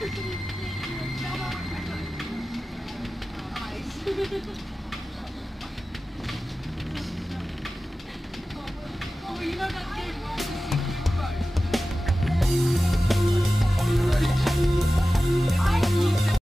Oh, you know that